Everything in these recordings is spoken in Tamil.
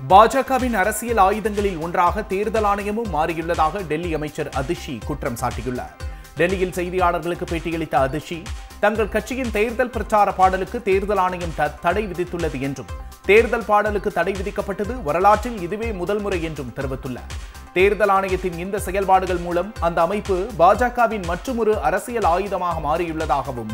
பாஜகவின் அரசியல் ஆயுதங்களில் ஒன்றாக தேர்தல் ஆணையமும் மாறியுள்ளதாக டெல்லி அமைச்சர் அதிஷி குற்றம் சாட்டியுள்ளார். டெல்லியில் செய்தியாளர்களுக்கு பேட்டியளித்த அதிஷி தங்கள் கட்சியின் தேர்தல் பிரச்சார பாடலுக்கு தேர்தல் ஆணையம் தடை விதித்துள்ளது என்றும் தேர்தல் பாடலுக்கு தடை விதிக்கப்பட்டது வரலாற்றில் இதுவே முதல் முறை என்றும் தெரிவித்துள்ளார். தேர்தல் ஆணையத்தின் இந்த செயல்பாடுகள் மூலம் அந்த அமைப்பு பாஜகவின் மற்றுமொரு அரசியல் ஆயுதமாக மாறியுள்ளதாகவும்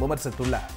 விமர்சித்துள்ளார்.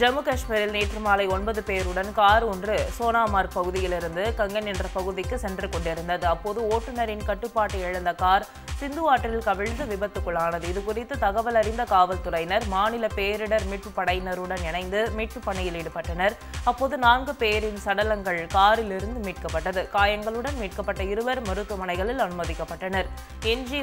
ஜம்மு காஷ்மீரில் நேற்று மாலை ஒன்பது பேருடன் கார் ஒன்று சோனாமார்க் பகுதியிலிருந்து கங்கன் என்ற பகுதிக்கு சென்று கொண்டிருந்தது. அப்போது ஓட்டுநரின் கட்டுப்பாட்டை இழந்த கார் சிந்து ஆற்றில் கவிழ்ந்து விபத்துக்குள்ளானது. இதுகுறித்து தகவல் அறிந்த காவல்துறையினர் மாநில பேரிடர் மீட்பு படையினருடன் இணைந்து மீட்பு பணியில் ஈடுபட்டனர். அப்போது நான்கு பேரின் சடலங்கள் காரிலிருந்து மீட்கப்பட்டது. காயங்களுடன் மீட்கப்பட்ட இருவர் மருத்துவமனைகளில் அனுமதிக்கப்பட்டனர். எஞ்சி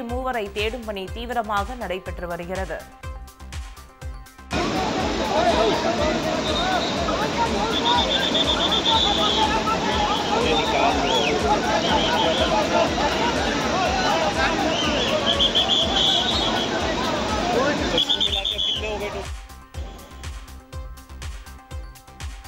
மூவரை தேடும் பணி தீவிரமாக நடைபெற்று வருகிறது.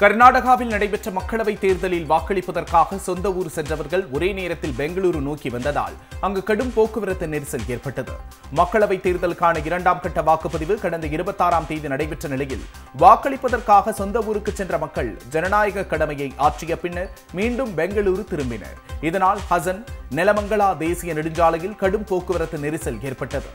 கர்நாடகாவில் நடைபெற்ற மக்களவைத் தேர்தலில் வாக்களிப்பதற்காக சொந்த ஊர் சென்றவர்கள் ஒரே நேரத்தில் பெங்களூரு நோக்கி வந்ததால் அங்கு கடும் போக்குவரத்து நெரிசல் ஏற்பட்டது. மக்களவைத் தேர்தலுக்கான இரண்டாம் கட்ட வாக்குப்பதிவு கடந்த இருபத்தாறாம் தேதி நடைபெற்ற நிலையில் வாக்களிப்பதற்காக சொந்த ஊருக்கு சென்ற மக்கள் ஜனநாயக கடமையை ஆற்றிய பின்னர் மீண்டும் பெங்களூரு திரும்பினர். இதனால் ஹசன் நெலமங்கலா தேசிய நெடுஞ்சாலையில் கடும் போக்குவரத்து நெரிசல் ஏற்பட்டது.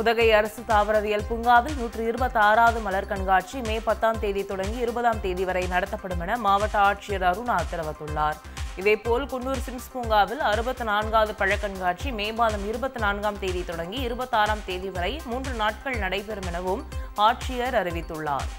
உதகை அரசு தாவரவியல் பூங்காவில் நூற்று இருபத்தி ஆறாவது மலர் கண்காட்சி மே பத்தாம் தேதி தொடங்கி இருபதாம் தேதி வரை நடத்தப்படும் என மாவட்ட ஆட்சியர் அருணா தெரிவித்துள்ளார். இதேபோல் குன்னூர் சிம்ஸ் பூங்காவில் அறுபத்தி நான்காவது பழக்கண்காட்சி மே மாதம் இருபத்தி நான்காம் தேதி தொடங்கி இருபத்தாறாம் தேதி வரை மூன்று நாட்கள் நடைபெறும் எனவும் ஆட்சியர் அறிவித்துள்ளார்.